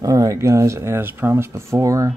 Alright guys, as promised before,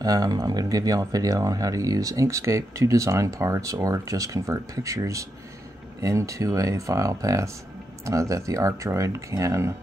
um, I'm going to give you all a video on how to use Inkscape to design parts or just convert pictures into a file path uh, that the ArcDroid can,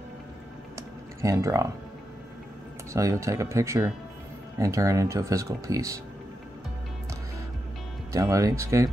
can draw. So you'll take a picture and turn it into a physical piece. Download Inkscape.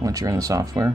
Once you're in the software,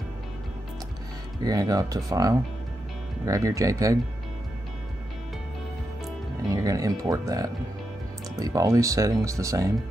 you're going to go up to File, grab your JPEG, and you're going to import that. Leave all these settings the same.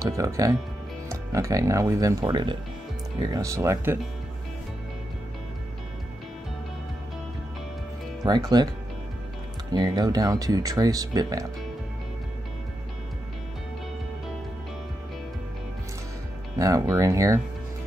Click OK. Okay, now we've imported it. You're going to select it. Right click. And you're going to go down to Trace Bitmap. Now we're in here.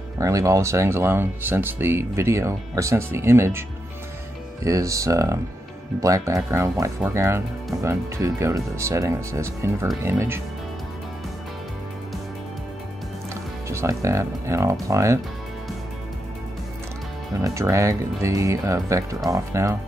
We're going to leave all the settings alone since the video, or since the image is um, black background, white foreground. I'm going to go to the setting that says invert image. Just like that, and I'll apply it. I'm going to drag the uh, vector off now.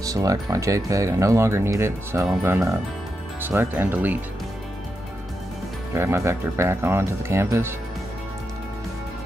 Select my JPEG. I no longer need it, so I'm going to select and delete. Drag my vector back onto the canvas.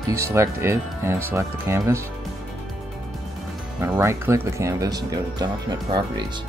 Deselect it and select the canvas. I'm going to right click the canvas and go to Document Properties.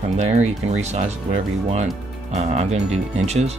From there you can resize it whatever you want. Uh, I'm going to do inches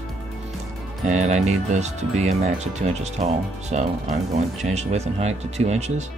and I need this to be a max of 2 inches tall so I'm going to change the width and height to 2 inches.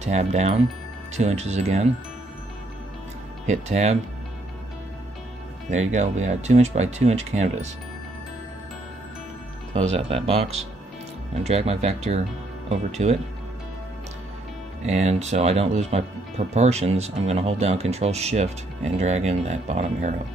Tab down 2 inches again. Hit tab. There you go, we have a 2 inch by 2 inch canvas. Close out that box and drag my vector over to it. And so I don't lose my proportions, I'm going to hold down Control Shift and drag in that bottom arrow.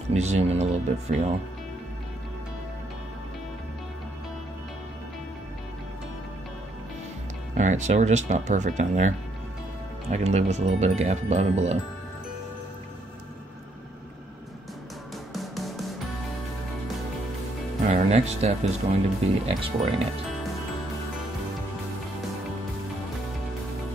Let me zoom in a little bit for y'all. Alright, so we're just about perfect on there. I can live with a little bit of gap above and below. Our next step is going to be exporting it.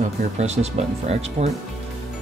Up here, press this button for export.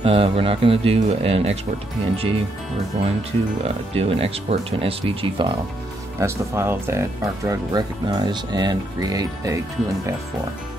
Uh, we're not going to do an export to PNG. We're going to uh, do an export to an SVG file. That's the file that ArcDroid will recognize and create a tooling path for.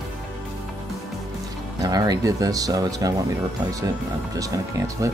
Now I already did this, so it's going to want me to replace it. I'm just going to cancel it.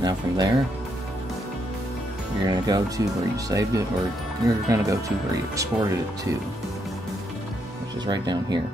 Now from there, you're going to go to where you saved it, or you're going to go to where you exported it to, which is right down here.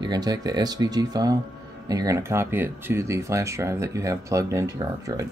You're going to take the SVG file, and you're going to copy it to the flash drive that you have plugged into your ArcDroid.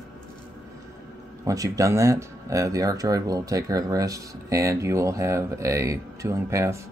Once you've done that, uh, the ArcDroid will take care of the rest, and you will have a tooling path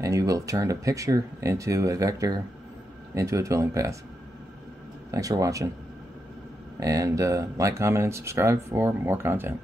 and you will turn a picture into a vector into a tooling path. Thanks for watching. And uh, like, comment, and subscribe for more content.